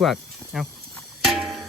พวกเอา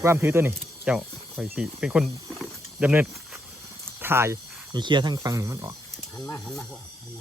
ความถือตัวนี้ เจ้าคอยสิเป็นคนดำเนินถ่ายนี่เคลียร์ทั้งฟังนี่มันออกหันมาหันมาหัน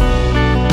มา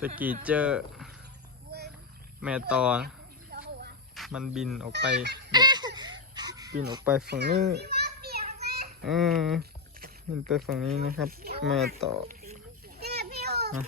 ตะกี้เจอแม่ตอนะมันบินออกไปเนี่ยบินออกไปฝั่งนี้อืมบินไปฝั่งนี้นะครับ แม่ต่อนะ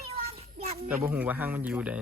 แต่บ่หูว่าห้างมันอยู่ใด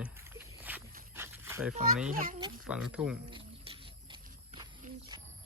ไปฝั่งนี้ครับ ฝั่งทุ่ง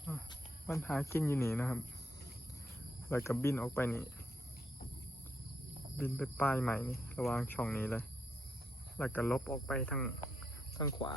อะมันหากินอยู่นี่นะครับ แล้วก็บินออกไปนี่ บินไปป้ายใหม่นี่ ระหวางช่องนี้เลย แล้วก็ลบออกไปทางทางขวา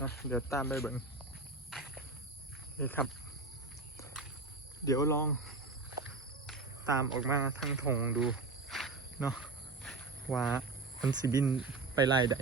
นะเดี๋ยวตามไปเบิ่งนี่ครับ เดี๋ยวลองตามออกมาทางทงดูเนาะว่ามันสิบินไปไล่ใด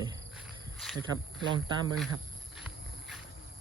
นะครับ ลองตามเบิ่งครับ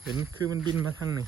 เห็นคือมันบินมาทางนี้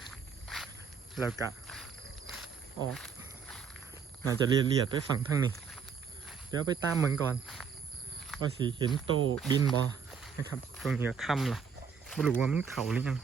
แล้วก็ออกน่าจะเลียดเลียดไปฝั่งทางนี้ เดี๋ยวไปตามเมืองก่อน ว่าสิเห็นโตบินบอนะครับ ตรงนี้ก็ค่ำล่ะไม่รู้ว่ามันเขาหรือยัง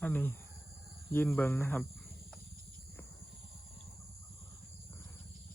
อันนี้ยืนเบิงนะครับ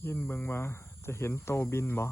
ยืนเบิงว่าจะเห็นโตบินบอ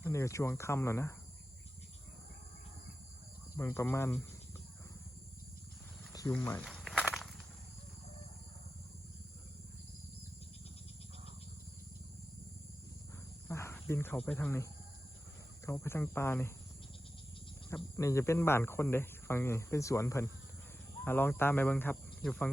อันนี้ก็ช่วงค่ำแล้วนะ เบิงประมาณคิวใหม่ อะบินเขาไปทางนี้ เขาไปทางปลานี่ครับนี่จะเป็นบ้านคนเด้ฟังนี่เป็นสวนเพิ่นอลองตามไปเบิ่งครับ อยู่ฟัง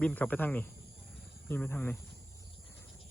บินเขาไปทางนี้บินไปทางนี้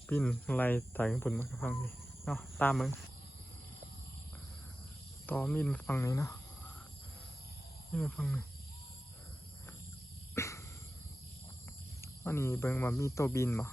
บินอะไล่ถ่ายข้างบนมาฟังนี่เนาะตามเบิ่งต่อบินฟังนี้เนาะบินมาฟังนี้อันนี้เบิ่งว่ามีตัวบินบ่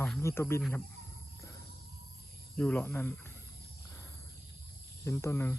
อ้าวมีตัวบินครับ อยู่เหลาะนั้น เห็นตัวหนึ่ง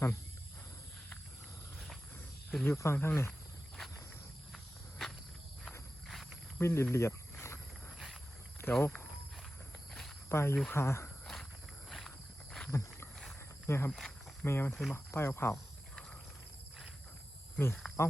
นั่นเห็นอยู่ฟังทางนี้วิ่งเลียดเดี๋ยวป้ายยูคามันเนี่ยครับแมวมันเห็นปะป้ายเอาเผานี่ เอ้า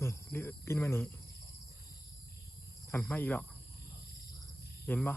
นี่บินมานี่ หันมาอีกแล้วเห็นปะ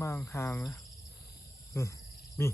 มาห่างนะนี่นี่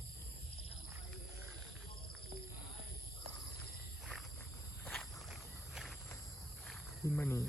ขึ้นมานี่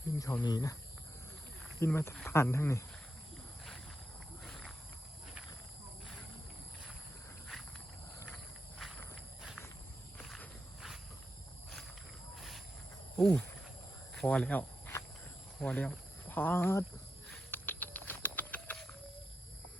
ขึ้นเขานี้นะขึ้นมาผ่านทางนี้ อู้พอแล้ว พอแล้วพาด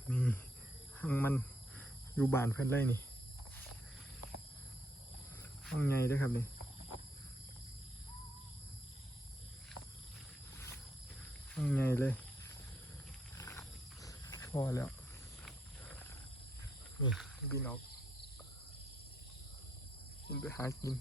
นี่หางมันอยู่บ้านเพื่อนเลยนี่ห้องไงด้วยครับนี่ห้องไงเลยพอแล้วนี่บินออกกินไปหากิน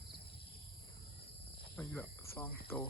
ไปอีกแล้วสองโตว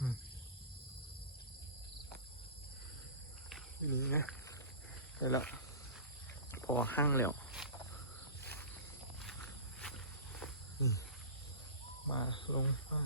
อืมนี่นะไปแล้วพอห้างแล้วมาลงมา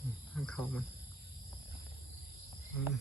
อืมข้างเขามันอืม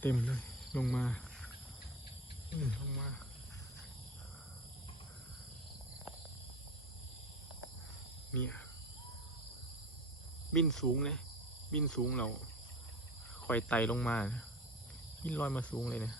เต็มเลยลงมาอืม ลงมาเนี่ยบินสูงเลย บินสูงเราคอยไต่ลงมาบินลอยมาสูงเลยเนะ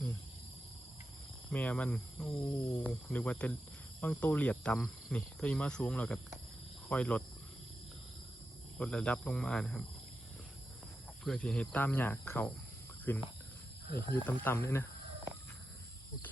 นี่ แม่มัน โอ้นึกว่าเป็นบางโตวเหลียดต่ำนี่ตัวนี้มาสูงเราก็คอยลดลดระดับลงมานะครับ เพื่อที่ให้ตามหยากเขาขึ้น อยู่ต่ำๆเลยนะโอเค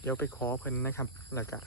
เดี๋ยวไปขอเพิ่นนะครับแล้วก็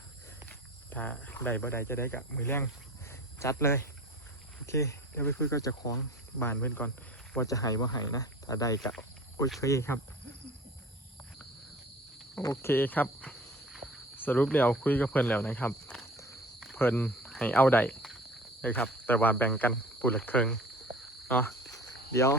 ถ้าใดบ่ใดจะได้กับมือแรงจัดเลยโอเค เดี๋ยวไปคุยกับเจ้องบานเพิ่นก่อนว่าจะให้บ่ให้นะถ้าใดกับโอเคครับ โอเคครับ สรุปแล้วคุยกับเพิ่นแล้วนะครับ เพิ่นให้เอาใดนะครับ แต่ว่าแบ่งกันปูละเครึ่งเนาะเดี๋ยว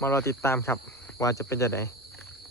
มารอติดตามครับ ว่าจะเป็นจะได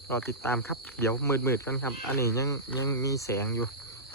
รอติดตามครับ เดี๋ยวมืดๆกันครับ อันนี้ยังยังมีแสงอยู่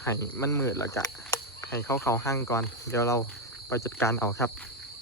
ให้มันมืดแล้วกะให้เขาเขาห้างก่อน เดี๋ยวเราไปจัดการเอาครับ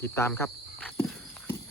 ติดตามครับ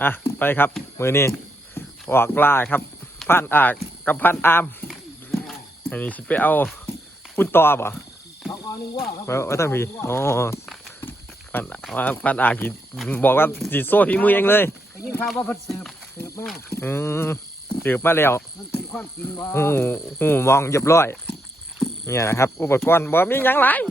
อะ ไปครับ มือนี้ออกล่าครับ พันอากกับพันอามอันนี้สิไปเอาคุณตอบ่เขาเอาหนึ่งว่าครับว่าว่าต้องมีอ๋อพันว่าพันอากอีบอกว่าสีโซ่ที่มือเองเลยได้ยินข่าวว่าเพิ่นสืบสืบมาอืม สืบมาแล้วมันเป็นความจริงบ่หูหูมองเรียบร้อย เนี่ยนะครับ อุปกรณ์บ่มีหยังหลาย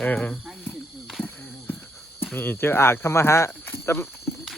เออนี่เจออากทำมาฮะต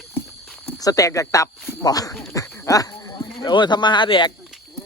ำสแต็กจากตับบอกอะโอ้ยทำมาหาแดก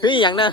เฮ้ยอหย่างนะ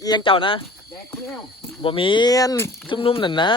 อหยังเจ้านะแดกแล้วบ่มีนซุ่มนุ่มนั่นนะ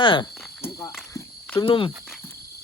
มันก็ซุ่มนุ่ม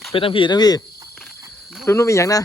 เป็นทั้งพี่ทั้งพี่ซุ่มนุ่มอีกอย่างนะ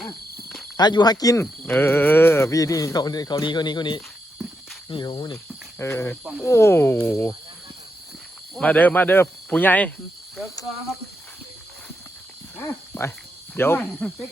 หาอยู่หากิน เออ พี่นี่เขาเขานี้เขานี้เขานี้นี่เขานี่เออโอ้มาเด้อมาเด้อผู้ใหญ่เดี๋ยวก่อนครับเดี๋ยว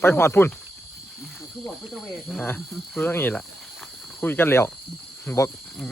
ไปหอดพุ่นคือบอกไปตะเวนนะคุยเรื่องนี้แหละคุยกันแล้วบอก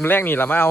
แรกนี่ละมาเอา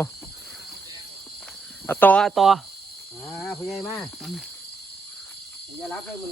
อะต่ออะต่ออ่าผู้ใหญ่มาอย่ารับเลยมึง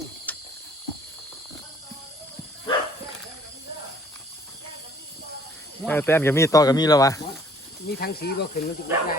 เออแต้นกับมีต่อกับมีแล้ววะมีทั้งสีบ่ขึ้นมันจะวัดได้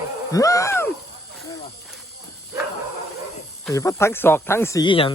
นี่พัดทั้งศอกทั้งสีอย่าง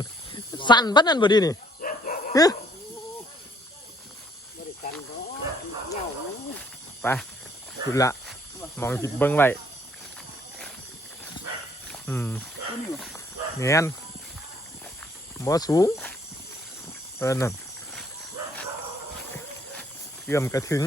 สั่นปัดนั่นบ่ดีนี่เฮ้ยบริการบ่เหงาไปคุดละมองจิบเบิ้งไว้อืมเนียนบ่สูงเออนั่นเยื่อมกระถึง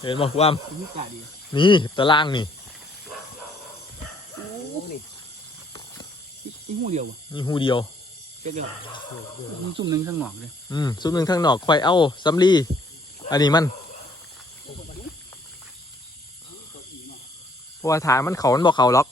เห็นบอกว่ามีกาดีนี่ตารางนี่โอ้นี่อีหูเดียวมีหูเดียวเจ๊เดียวมีจุ่มหนึ่งข้างหนอกเลยอืมซุปหนึ่งทางนอกควายเอาสำลีอันนี้มันเพราะว่าฐานมันเขามันบอกเขาล็อก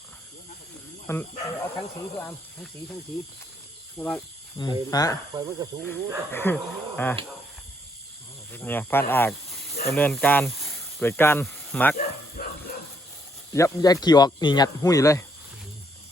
เอาทั้งสีก็เอาทั้งสีทั้งสีเพราะว่าอืมฮะไฟมันก็สูงอยู่อะเนี่ยพันอากดำเนินการ โดยการมัก ยับยัดขี้ออกนี่ยัดหุ้ยเลย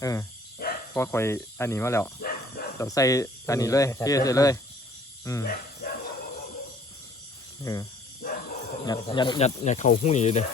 เออเพราะข่อยอันนี้มาแล้วเดี๋ยวใส่อันนี้เลยเทใส่เลย อืมเออยัดยัดยัดยัดเข่าหุ้ยเลย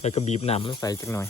แล้วก็บีบน้ำมันใส่จักหน่อย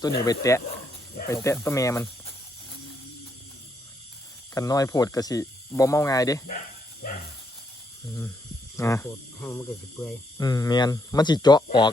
ตัวนี้ไปแตะ ไปแตะตัวแม่มันกันน้อยโพดกะสิบ่เมาง่ายเด้ อืมอะโคตรห้องมันก็สิเปื่อยอืมเมียนมันสิเจาะออก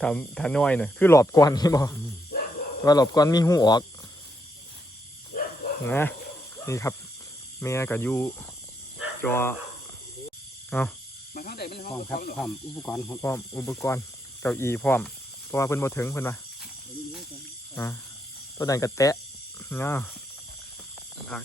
ถ้าถ้าน้อยหน่อยคือหลอบก่อนนี่บ่ว่าหลอบก่อนมีหูออกนะนี่ครับแม่กับยูจอมาข้างใดเป็นพห้ร้อองมครับพร้อมอุปกรณ์ครับพร้อมอุปกรณ์เก้าอี้พร้อมเพราะว่าเพิ่นบ่ถึงเพิ่นว่าอะตัวนั้นก็แตะเนาะอะ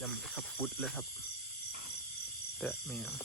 ยำขับฟุตเลยครับ แตะแม่น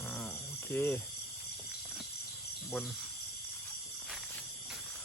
อ่าโอเค บน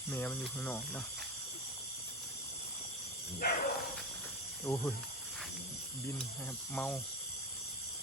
เมียมันอยู่ข้างนอกนะโอ้ย บินนะครับ เมา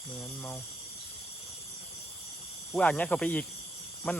เมียมันเมาผู้อ่านเนี้ยเขาไปอีก มัน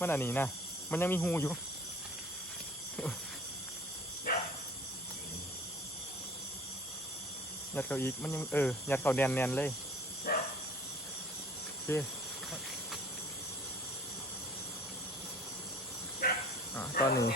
มันอันนี้นะ มันยังมีหูอยู่ ยัดเขาอีก มันยังเออ ยัดเขาแนนแนนเลยอะตอนนี้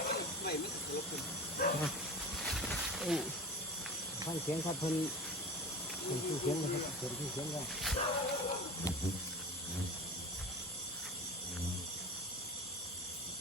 ไฟังเสียงครับเพิ่นเพิ่นชื่อเสียงนะครับเพิ่นชื่อเสียงกัน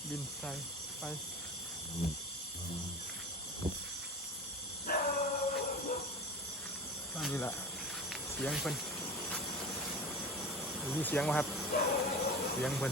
บินใส่ไป อันนี้แหละเสียงเพิ่นมีเสียงไหมครับ เสียงเพิ่น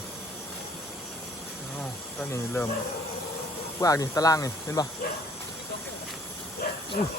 อ๋อตอนนี้เริ่มกวากนี่ตารางนี่เห็นปะ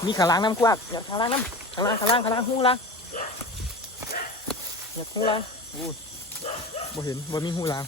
มีขาล้างน้ำกวากอยากขาล้างน้ำขาล้างขาล้างขาล้างหูล้างอยากหูล้างอู้บ่เห็นบ่มีหูล้าง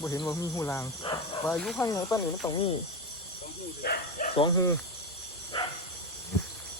บ่เห็นว่มีหูลางว่ายุข้างในต้นนี้มันต้องมี สองหู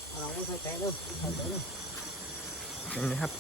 เอาลองมือใส่แตะเด้อใส่แตะเด้ออย่างนี้ครับ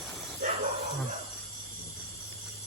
อ่า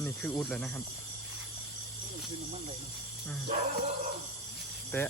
นี่คืออุดแล้วนะครับขึ้นน้ำมันเลยอืมแตะ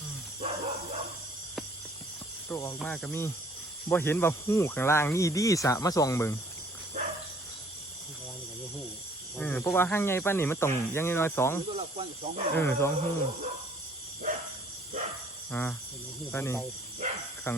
อืมตัวออกมาก็มีบ่เห็นว่าหูข้างล่างนี่ดีสะมาส่องเบิ่งข้างล่างนี่ก็มีหูเออเพราะว่าข้างในป้านนี่มันต้องอยังน้อยๆสองตัวละกว้างสองเออสองหู อ่าตอนนี้ข้าง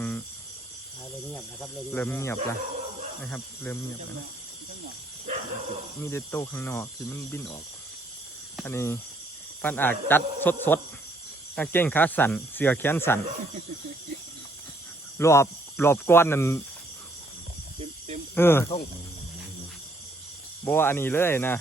เงียบนะครับเริ่มเงียบละนะครับ เริ่มเงียบแล้วนะมีเดโต้ข้างนอกที่มันบินออก อันนี้พันอากจัดสดสดกางเกงขาสั่นเสือแขนสั่นรอบรอบก้อนนั่นเต็มเต็มเออท่งบ่อันนี้เลยนะ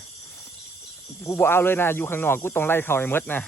กูบ่เอาเลยนะอยู่ข้างนอกกูต้องไล่เขาให้มดนะ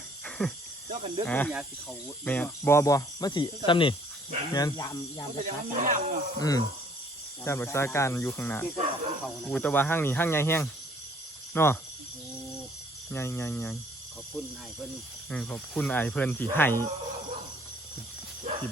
จ้ากันเดือดเป็นยาสีเขาแม่นบ่บ่มาสิซ้ำนี่ยามยามเขารัจะกได้ษาไม่การยากเนาะอืมการรักษาการอยู่ข้างหน้าที่ก็ออกของเขานะกูแตะว่าห้างนี้ห้างใหญ่แห้งเนาะโอ้ใหญ่ใหญ่ใหญ่ขอบคุณนายเพิ่นเออขอบคุณไอ้ายเพิ่นที่ให้ที่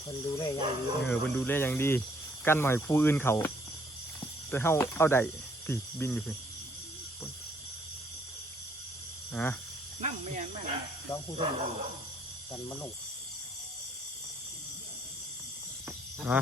เพิ่นดูแลอย่างดีเอเลยอเพิ่นดูแลอย่างดี กันหน่อยผู้อื่นเขาแต่เฮาเอาได้พี่บินอยู่พี่ปุ่นอะ น้ำไม่ยันมากลองพูดถึงกันกันมันลง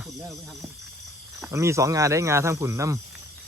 พูดเด้อไปทำมันมีสองงาได้งาทั้งผุ่นน้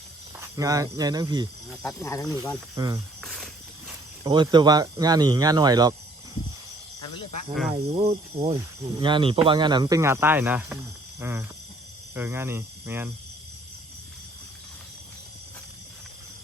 ำงาใหญ่ทั้งพี่อ่าตัดงานทั้งนี้ก่อนเออโอ้ยแต่ว่างานี่งาหน่อยหรอก ทำไปเลยปะงานหน่อยอยู่โอ้ยงานี่เพราะว่างานั้นมันเป็นงาใต้นะอืมเออเอองานี่แมน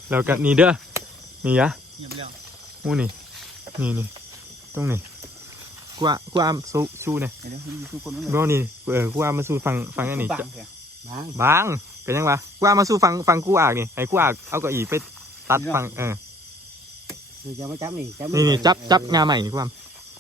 แล้วก็นี่เด้อนี่ยะเงียบแล้วหมูนี่ นี่นี่ตรงนี้กว่ากว่าสู้สู้เนี่ยเดี๋ยวมีทุกคนนั่นรอนี่เออกูว่ามาสู้ฟังฟังอันนี้บัจะงแค่บางบางก็ยังวะกูว่ามาสู้ฟังฟังกูอากนี่ไอ้กูอากเอาเก็อีไปตัดฟังเออนี่จะมาจับนี่จับนี่นี่จับจับงาใหม่นี่กูว่า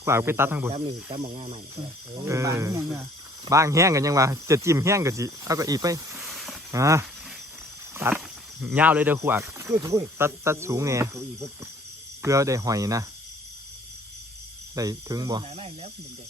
กูอากไปตัดทางบนจับนี่จับมางาใหม่เออเออบางยังเนี่ยบางแห้งกันยังวะจะจิ้มแห้งกันจิเอาเก็อีไปอ่าตัดยาวเลยเด้อกูอากช่วยช่วยตัดตัดสูงไงเก้าอี้เพิ่นเพื่อได้หอยนะ ได้ถึงบ่หนาได้แล้วเด็ก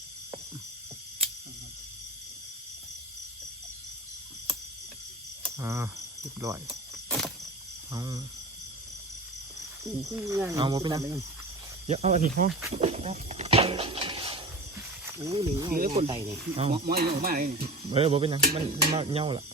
อ่าเรียบร้อยเอางานเอาบ่เป็นไรเดี๋ยวเอาอันนี้เขาโอ้ยนี่เหลือคนไทยนี่หมอหมอยังออกมาเลยเออบ่เป็นหยังมันมันมาเหย่าละ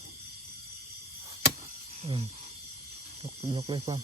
อืมยกยกเลยความ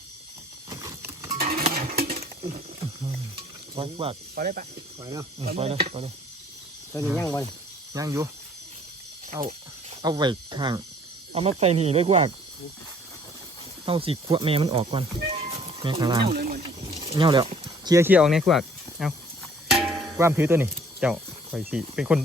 ปล่อยกวาดพอได้ปะไปเนาะอืมปล่อยเลยปล่อยเลยตัวนี้ยังบ่ย่างอยู่เอาเอาไว้ข้าง เอามาใส่นี่เลยกวาดเอาสิขวดแม่มันออกก่อนแม่ข้างล่างเน่าเลยหมดเหย่าแล้วเคลียร์เคลียร์ออกเนี่ยกวาดเอาความถือตัวนี้ เจ้าข่อยสิเป็นคน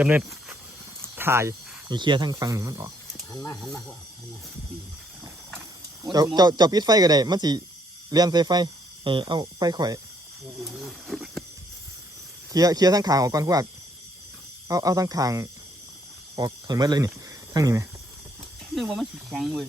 ดำเนินถ่ายนี่เคลียร์ทั้งฝั่งนี้มันออก หันมาหันมาหันมาเจ้าเจ้าเจ้าปิดไฟก็ได้มันสิเลียนใส่ไฟเออเอาไฟข่อย เคลียร์เคลียร์ทั้งขางออกก่อนพวกเอาเอาทั้งขางออกให้หมดเลยนี่ทั้งนี้ไหมนึกว่ามันสีแข็งเว้ย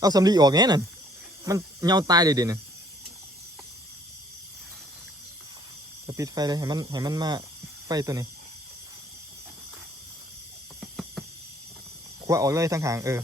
เอาสำลีออกแง่นั่นมันเหงาตายเลยเด่นน่ะจะปิดไฟเลยให้มันให้มันมาไฟตัวนี้คว้าออกเลยทั้งขางเออ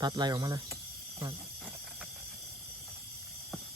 ตัดไล่ออกมาเลยนั่น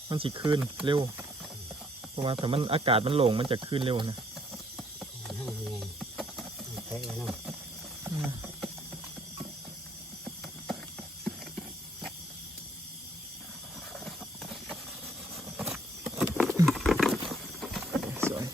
มันสิขึ้นเร็ว เพราะว่าถ้ามันอากาศมันโล่งมันจะขึ้นเร็วนะห้างยังไงใช้แล้วสวย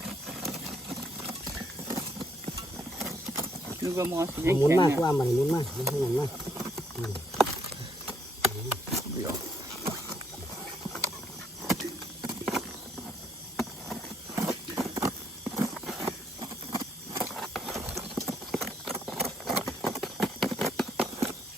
นึกว่าหมอสิหมุนแข็งมากเนี่ยว่ามันหมุนมากมันหมุนมาก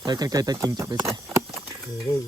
ใช้กันไกลตะกิ่งจับไปใส่เออเรื่อย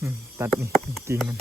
อืมตัดนี่กิ่งมัน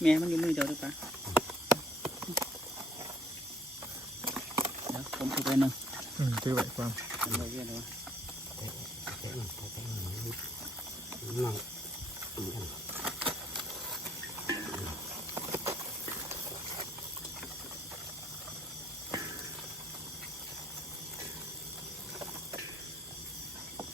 แม่มันอยู่มือเดียวหรือเปล่าเดี๋ยวผมถือไปหนึ่งอืมถือไว้ความผมเลยเรียนเลยนั่ง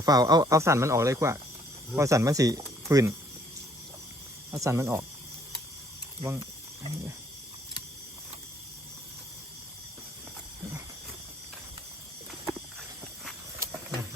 จะเฝ้าเอาเอาสันมันออกเลยกว่าเพราะสันมันสีฝืนเอาสันมันออกวังอะ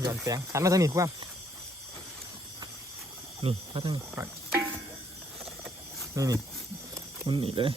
ย้อนแสงหันมาทางนี้ความนี่มาทางนี้ก่อนนี่นี่มันหนีเลย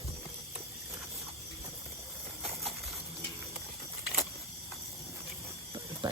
ไต่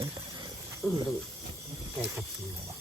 อืมต้องใกล้กับสีแล้ว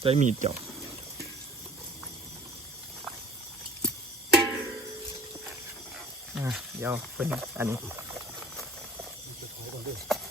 ใช้มีดเจาะอะเดี๋ยวเป็นอันนี้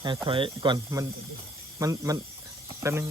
อะถอยก่อนมันมันมันแป๊บนึง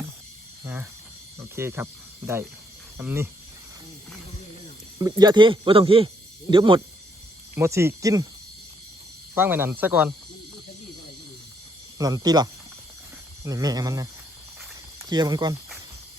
นะโอเคครับ ได้ทำนี่ อย่าเทว่าต้องเทเดี๋ยวหมด หมดสีกินฟังไปนั่นซะก่อนนั่นตีล่ะนี่แม่มันนะเคลียร์มันก่อน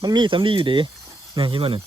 มันมีสำลีอยู่เด้เนี่ยเห็นมันเนี่ย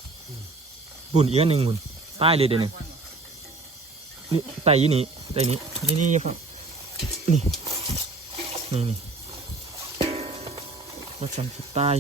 บุญเอีกอันหนึ่งบุญใต้เลยเด้เนี่นี่ไตอยู่นี่ไตนี้นี่นี่ครับนี่นี่นี่ว่าจำสุดใต้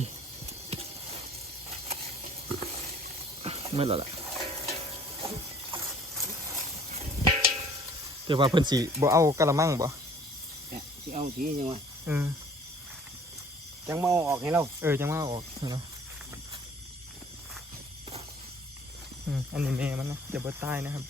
ไม่ละล่ะ แต่ว่าเพิ่นสีบ่เอากระมังบ่เนี่ยที่เอาสียังไงเออจังมาเอาออกให้เราเออจังว่าเอาออกนี่เนาะอืมอันนี้แม่มันนะจะบ่ตายนะครับ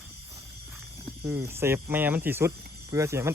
คือเซฟแม่มันที่สุด เพื่อเสียมัน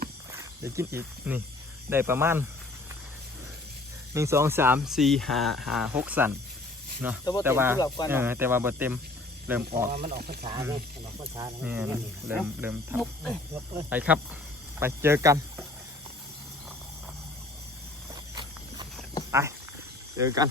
เดี๋ยวกินอีกนี่ได้ประมาณหนึ่งสองสามสี่ห้าห้าหกสันเนาะแต่ว่าเออแต่ว่าบ่เต็ม เริ่มออกมันออกภาษาไงมันออกภาษาแล้วนี่มันเริ่มเริ่มทยกเลยยกเลยำไปครับ ไปเจอกันไปเจอกัน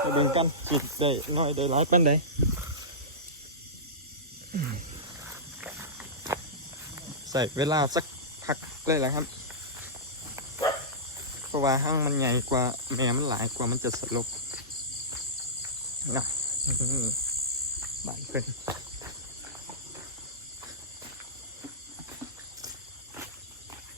ไปเดินกันกินได้น้อยได้หลายปันใดใส่เวลาสักพักเลยแหละครับ เพราะว่าห้างมันใหญ่กว่าแม่มันหลายกว่ามันจะสลบนะอื้อ บ้านเพิ่น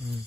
อืม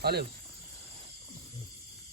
เอาเร็ว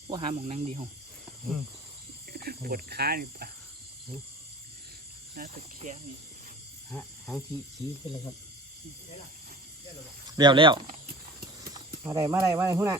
ว่าหาหมองนั่งดีหงปวดขานี่ปะน่าตะแคงนี่ฮะหางสีสีเป็นไรครับเรียวเรียว มาได้มาได้มาได้หุ่นอะ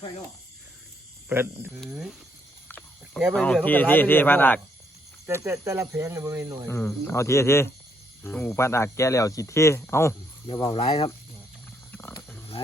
ไฟเนาะเปิดแกไปเอาเรื่อยเท่เท่เท่พัดอักแต่แต่แต่ละเพลงเนี่ยมันมีหน่วยอืมเอาเท่เท่โอ้พัดอักแกแล้วสิเท่เอาเดี๋ยวเบาไล่ครับไล่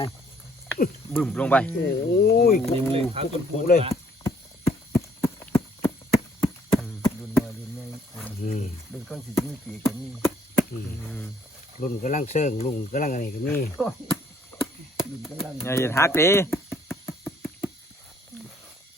บึ้มลงไปโอ้ยกูกูกูเลยดุนมาดุนแม่อืมดุนก้อนสิมีปีกันนี่อืมรุ่นกำลังเซิงลุงกำลังอะไรกันนี่ ดุนกำลังอย่าอย่าทักดิ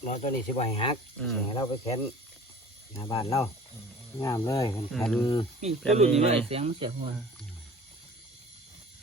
น้องตัวนี้สิบไหวฮักอืมเสียเราไปแขนหน้าบ้านเรางามเลยแขนนี่ตัวรุ่นนี้ไม่ได้เสียงมันเสียหัว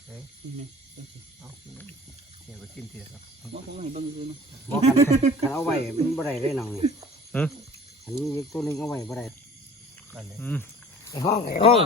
นี่ไงเอาเดี๋ยวไปกินทีละครับว่าผมให้เบิ่งซื้อเนาะบอกกันคันเอาไว้มันบ่ได้เลยน้องนี่หืมอันนี้อีกตัวหนึงเอาไว้บ่ได้อืมไอ้ห้องไอ้ห้อง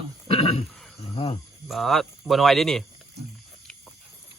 ไอ้ห้องบาสบนไว้ดินี่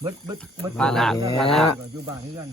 เบิดเบิดเบิดบ้านอะบ้านอะอยู่บ้านนี่กัน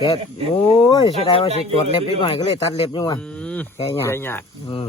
เฮ็ดโอ้ยเสียดายว่าสิตรวจเล็บนิดหน่อยก็เลยตัดเล็บนี่ว่ะอืมแค่หยังแกะยากอืม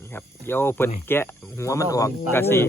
นี่ครับเดี๋ยวเพิ่นแกะหัวมันออกกะสิ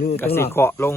นี่กะตรงสินั้นเคาะลง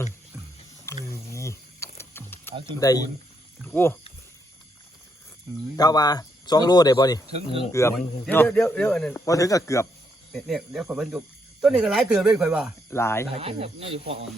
ได้โอ้ก้าวมาสองโลได้บ่นี่ถึงถึงเกือบเดี๋ยวเดี๋ยวเดี๋ยวอันนี้ว่าถึงกับเกือบเนี่ยเดี๋ยวข่อยบรรจุต้นนี้ก็หลายเตือนด้วยข่อยว่าหลายหลายครับนี่ดิพออ่อน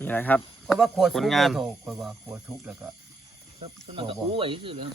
นี่แหละครับข่อยว่าขวดทุผกลงานแล้วข่อยว่าขวดทุกแล้วก็สมัครก็อู้ไว้ซื่อเลย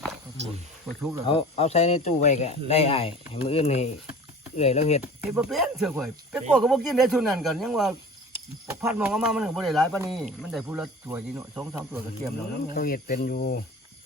ขวดทุกแล้วเอาเอาใส่ในตู้ไว้ก็ได้อ้ายให้มื้ออื่นให้เอื้อยเราเฮ็ดเฮ็ดบ่เป็นเชื่อข่อยเป็ดกลัวก็บ่กินได้ชุดนั้นกันยังว่าพัดมองเอามามันก็บ่ได้หลายปานนี้ มันได้ผู้ละถ้วยนี่เนาะ2 3ถ้วยก็เตรียมแล้วนะเขาเฮ็ดเป็นอยู่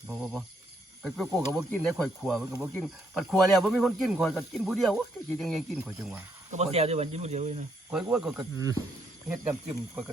บ่บ่บ่เป็ดกลัวก็บ่กินได้ข่อยขัวมันก็บ่กินปัดขัวแล้วบ่มีคนกินข่อยก็กินผู้เดียวโอ้ยสิจังไงกินข่อยจังว่าก็บ่เสียด้วยวันจิ้มเดียวเลยข่อยก็ว่าก็ก็อืมเฮ็ดน้ำจิ้มข่อยก็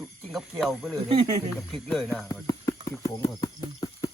จุกินกับเกี๊ยวไปเลยเนี่ยกินกับพริกเลยนะก็พริกผงก็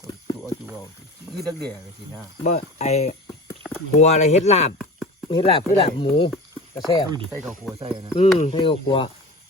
ก็จุเอาจุเอานี่ดักแด่ก็สินะบ่ไอ้หัวอะไรเฮ็ดลาบเฮ็ดลาบคือลาบหมูกระแซ่บใส่ข้าวคั่วใส่อันนะอืมใส่ข้าวคั่ว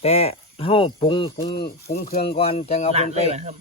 แต่เฮาปรุงปรุงปรุงเครื่องก่อนจังเอาหลัเพิ่งนเลไปยครับ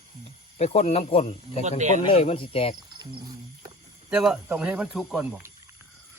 ไปข้นน้ำก้นแต่กันข้นเลยมันสิแตกแต่ว่าต้องให้มันสุกก่อนบ่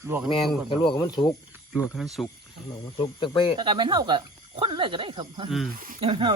ลวกแม่นก่อนกระลวกให้มันสุกลวกให้มันสุกลวกให้มันสุกจังไปถ้าการเป็นเท่ากับ คนเลยก็ได้ครับอืม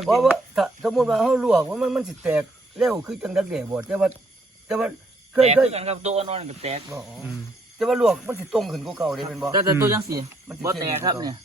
เพราะว่าถ้าสมมุติว่าเฮาลวกว่ามันมันสิแตกเร็วคือจังดักแด่บ่แต่ว่า แต่ว่าเคแตยกเคยกันครับตัวนอนกับแตกบ่อ๋ออืมแต่ว่าลวกมันสิตรงขึ้นกว่าเก่าเด้เป็นบ่ แต่ตัวยังเสียมันสิบ่แตกครับเนี่ย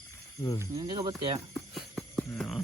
อืมนี่ก็บ่แตกอืม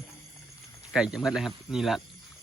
ไก่จะหมดเลยครับ นี่ละ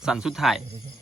สั่นสุดท้าย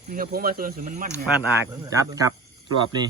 นี่ครับผมว่าส่วนสุดมันมันเนี่ยบ้านอากจัดครับรอบนี้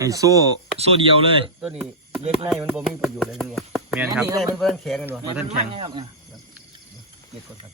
ไอโซ่โซ่เดียวเลย ตัวนี้เล็กในมันบ่มีประโยชน์อะไรเลยแมนครับ เล็กในมันเพิ่นแข็งกันบ่บ่ทันแข็งครับเนี่ย เล็กกว่าครับ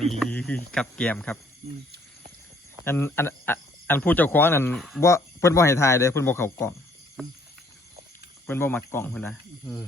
นี่กับแกมครับอืมอันอันอันอันผู้เจ้าของนั่นว่าเพิ่นบ่ให้ทายเลยเพิ่นบ่เข้ากล่อง เพิ่นบ่มักกล่องเพิ่นนะอืม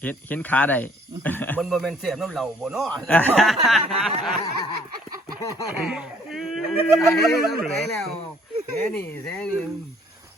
เห็นเห็นขาได้มันบ่แม่นเสียบน้ำเหล้าบ่เนาะแซ่แล้วแซ่นี่แซ่นี่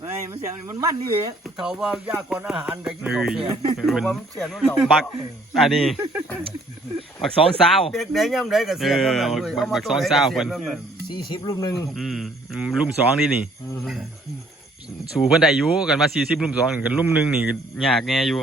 ไม่มันเสียงมันมันนี่เว้ยเท่าว่ายากก่อนอาหารได้กินข้าวเสียบเพราะว่ามันเสียบน้ำเหล้าบักอันนี้บักสองสาวเด็กได้ย่ำได้ก็เสียบน้ำเหล้าด้วยเออเอามาบักสองเศร้าเพิ่นสี่สิบลูกหนึ่งอืมลุ่มสองนี่นี่สู่เพิ่นได้อยู่กันมา40ลุ่มสองนี่กันลุ่มหนึงนี่ก็ยากแน่อยู่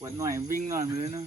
ปวดหน่อยวิ่งนอนมือเนาะ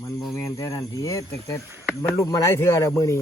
มันโมเมนแต่นันทีแต่แต่มันลุมมาหลายเทื่อแล้วมือนี้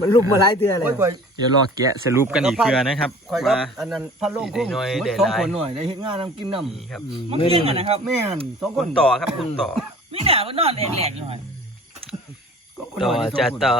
มันลุมมาหลายเทื่อแล้วโอ้ยข่อยเดี๋ยวรอแกะสรุปกันอีกเทื่อนะครับข่อยครับว่าอันนั้นพัดลมคุ้มได้น้อยหมดได้สองหลายคนหน่อยได้เฮ็ดงานนำกินน้นี่ครับมันเที่ยงกันนะครับำแม่นสองคคุนณต่อครับคุณต่อนี่แหละมันนอนแหลกๆอยู่หน่อยก็คนหต่อน่อยได้สจะงคนต่อ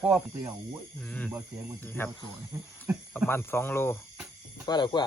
พ่อเตียวโอ้ยอืมบ่เสียงมันสิครับเอาตัวประมาณสองโลพอแล้วกว่า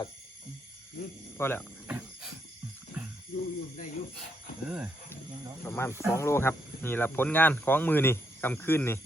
พอแล้วเออ ประมาณสองโลครับ นี่ละผลงานของมือนี่กำขึ้นนี่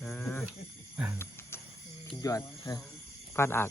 เออสุดยอดพลาดอาจ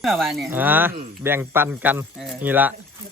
เมื่อวานเนี่ยอ่าแบ่งปันกันเออนี่ละ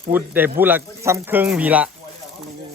พูดได้พูดละซ้ำครึ่งวีละ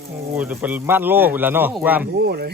โอ้โหจะเป็นม่านโลพุ่นละเนาะความโอ้เลย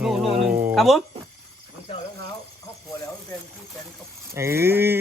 โลโลหนึงครับผมมันเจ้าแล้วเขาเขาขัวแล้วมันเป็นที่เป็นเขาเอ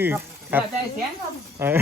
อครับใจเสียงครับเออ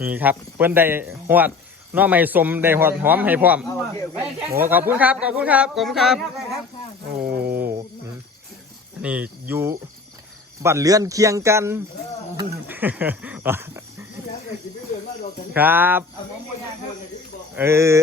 นี่ครับ เพิ่นได้หอดห น้อไม้สมได้หอดหอมให้พร้อมเอาโอเคโอเคโอ้ขอบคุณครับ ขอบคุณครับขอบคุณครับ โอ้นี่อยู่บัตรเลื่อนเคียงกัน ครับ เออ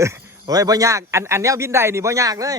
โอ้ยบ่ยาก อันอันเนี้ยบินได้นี่บ่ยากเลย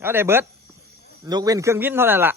เอาได้เบิดยกเว้นเครื่องบินเท่านั้นล่ะ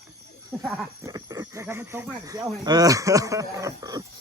แต่ถ้ามันตกมากเสียวให้เออ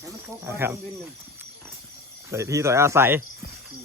ให้มันตกก่อนครับมันบินหนึ่ง ใส่ที่ถอยอาศัย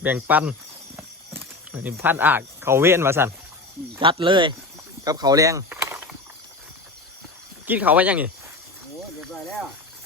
แบ่งปันนี่พันอากเขาเว้นมาสั่นจัดเลยกับเขาวแรงกินเขาวไว้ยังนี่โอ้เรียบร้อยแล้ว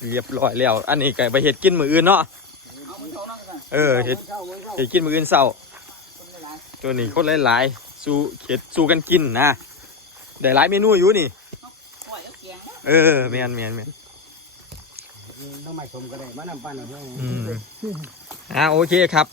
เรียบร้อยแล้ว อันนี้ไก่ไปเห็ดกินมืออื่นเนาะเอามันเท่านั้นกันเออเห็ดเข้าเข้าเห็ดกินมืออื่นเศร้าคนละหลายตัวนี้คนหลายๆสู้เห็ดสู้กันกินนะได้หลายเมนูอยู่นี่ปล่อยเอาเกียงนะเออแมนแมนแมน น้องใหม่ชมก็ได้มานำปั้นเอาเพื่อนอืมอ่าโอเคครับ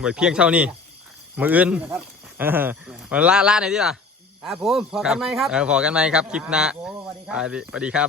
ไว้เพียงเท่านี้ มืออื่นนะครับเออมาล่าล่าหน่อยดิล่ะครับผมพอกันไหมครับเออพอกันไหมครับคลิปหน้าครับผมสวัสดีครับ สวัสดีสวัสดีครับ